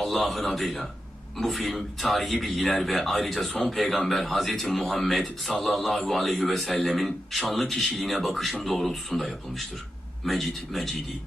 Allah'ın adıyla. Bu film tarihi bilgiler ve ayrıca son peygamber Hazreti Muhammed sallallahu aleyhi ve sellemin şanlı kişiliğine bakışın doğrultusunda yapılmıştır. Mecid Mecidi